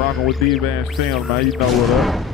rocking with DBandz Filmz, man. You know what up.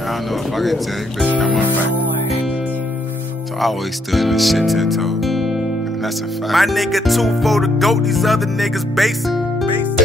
I don't know if I can tell you, but I'm on back. So I always stood in the shit ten toes. And that's a fact. My nigga two for the goat, these other niggas basic.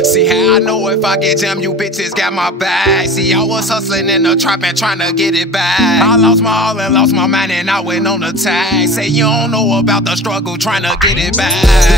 See how I know if I get jammed, you bitches got my back. See, I was hustling in the trap and trying to get it back. I lost my all and lost my mind and I went on the tag. Say you don't know about the struggle trying to get it back.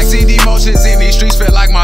See the emotions in these streets feel like my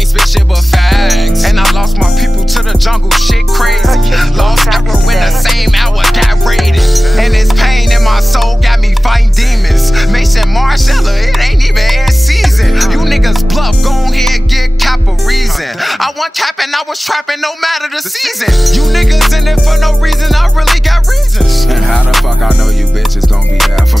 spit shit but facts. And I lost my people to the jungle, shit crazy. Lost arrow in the same hour, got raided. And this pain in my soul got me fighting demons. Mason Marcella, it ain't even air season. You niggas bluff, go ahead, get cap a reason. I want capping, I was trapping, no matter the season. You niggas in it for no reason, I really got reasons. And how the fuck I know you bitches gon' be there for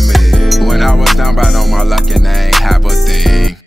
me? When I was down bad on my luck and I ain't have a thing.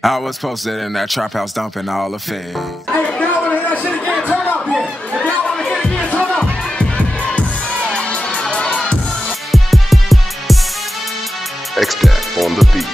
I was posted in that trap house dumping all the things. Hey, if y'all wanna hear that shit again, turn up here. If y'all wanna hear it again, turn up. X-Tap on the beat.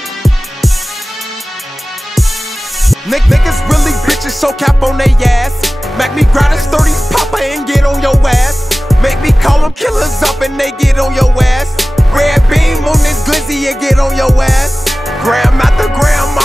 Nick niggas really bitches, so cap on they ass. Make me grind a 30s papa and get on your ass. Make me call them killers up and they get on your ass. Red beam on this glizzy and get on your ass. Gram after gram,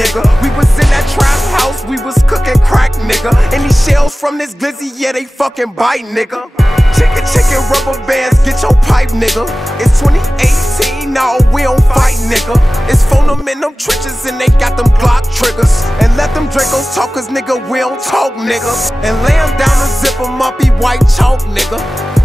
nigga. We was in that trap house, we was cooking crack, nigga. These shells from this glizzy, yeah, they fucking bite, nigga. Chicken, chicken, rubber bands, get your pipe, nigga. It's 2018, now we don't fight, nigga. It's phone them in them trenches and they got them Glock triggers. And let them Dracos talk, cause nigga, we don't talk, nigga. And lay 'em down and zip 'em up, be white chalk, nigga.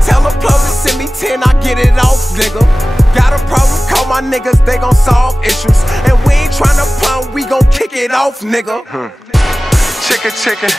Tell a plug to send me 10, I get it off, nigga. Got a problem, call my niggas, they gon' solve issues. And we ain't it off, nigga. Hmm. Chicken, chicken,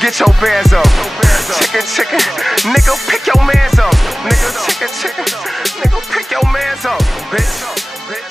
get your bands up. Chicken, chicken, nigga, pick your mans up. Nigga, chicken, chicken, nigga, pick your mans up, bitch. Pick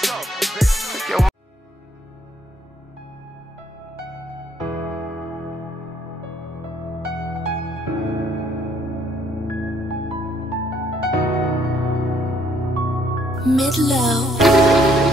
Mid-low.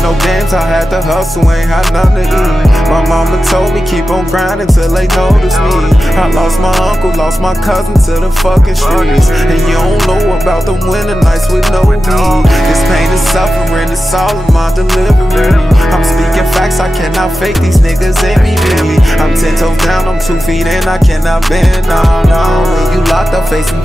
Couldn't no games, I had to hustle, ain't had nothing to eat. My mama told me keep on grinding till they notice me. I lost my uncle, lost my cousin to the fucking streets. And you don't know about the winter nights with no heat. This pain is suffering, it's all in my delivery. I'm speaking facts, I cannot fake these niggas envy me. I'm ten toes down, I'm two feet in, I cannot bend. No, no. When you locked up facing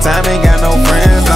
time, ain't got no friends.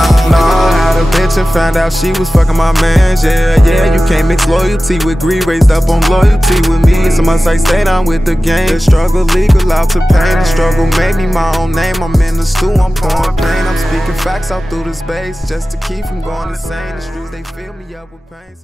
And found out she was fucking my man. Yeah, yeah, you can't mix loyalty with greed, raised up on loyalty with me. So much I stay down with the game. The struggle legal out to pain. The struggle made me my own name. I'm in the stew, I'm pouring pain. I'm speaking facts out through the space just to keep from going insane. The streets, they fill me up with pain.